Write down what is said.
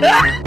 Ah!